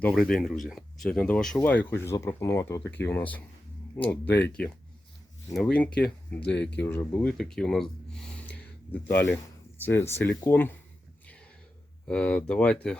Добрий день, друзі. Сьогодні до вашої уваги хочу запропонувати отакі у нас ну, деякі новинки, деякі вже були такі у нас деталі. Це силікон. Е, давайте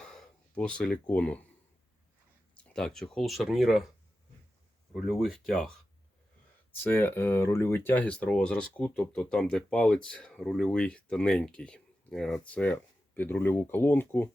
по силікону. Так, чохол шарніра рульових тяг. Це е, рульові тяги старого зразку, тобто там, де палець рульовий тоненький. Е, це під рульову колонку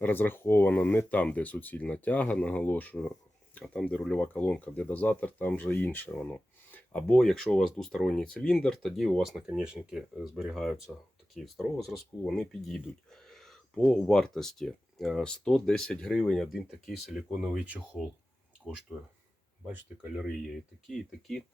розраховано не там, де суцільна тяга, наголошую, а там, де рульова колонка, де дозатор, там вже інше воно. Або якщо у вас двосторонній циліндр, тоді у вас наконечники е, зберігаються такі старого зразку, вони підійдуть. По вартості е, 110 гривень один такий силіконовий чохол коштує. Бачите, кольори є і такі, і такі.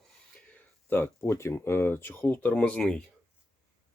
Так, потім е, чохол тормозний.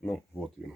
Ну, от він.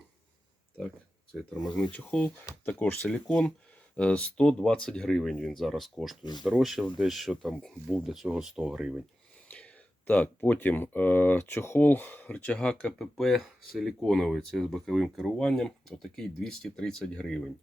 Так, це тормозний чохол. Також силікон. Е, 120 гривень він зараз коштує. Здорожчав дещо там був до цього 100 гривень. Так, потім е, чохол рычага КПП силіконовий. Це з боковим керуванням. Отакий 230 гривень.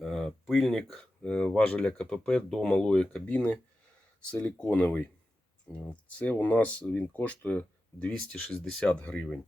Е, пильник е, важеля КПП до малої кабіни силіконовий. Е, Це у нас він коштує 260 гривень.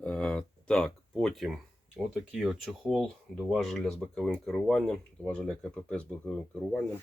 Е, Так, потім отакий от чохол до важеля з боковим керуванням, до важеля КПП з боковим керуванням.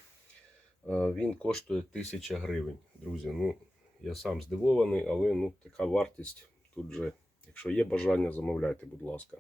Е, Він коштує 1000 гривень. Друзі, ну я сам здивований, але ну, така вартість тут же, якщо є бажання, замовляйте, будь ласка.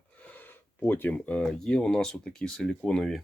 Потім е, є у нас отакі силіконові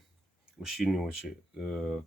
ущільнювачі е,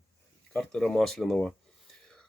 картера масляного.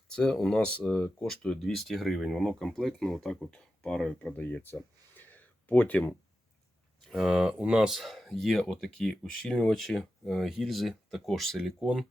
Це у нас коштує 200 гривень. Воно комплектно, отак от парою продається. Потім у нас є отакі ущільнювачі е, гільзи, також силікон.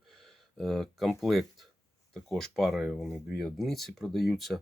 Е, комплект також парою, вони дві одиниці продаються.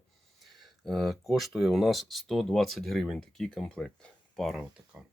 Е, коштує у нас 120 гривень такий комплект. Пара отака.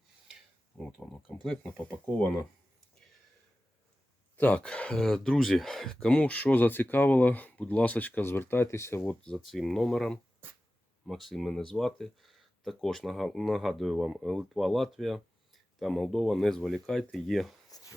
От воно комплектно, попаковано. Так, е, друзі, кому що зацікавило, будь ласка, звертайтеся от за цим номером. Максим мене звати. Також нагадую вам Литва, Латвія та Молдова. Не зволікайте, є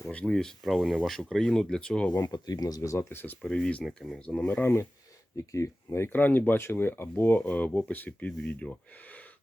важливість відправлення в вашу країну. Для цього вам потрібно зв'язатися з перевізниками за номерами, які на екрані бачили, або е, в описі під відео.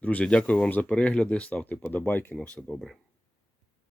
Друзі, дякую вам за перегляди. Ставте подобайки. На все добре.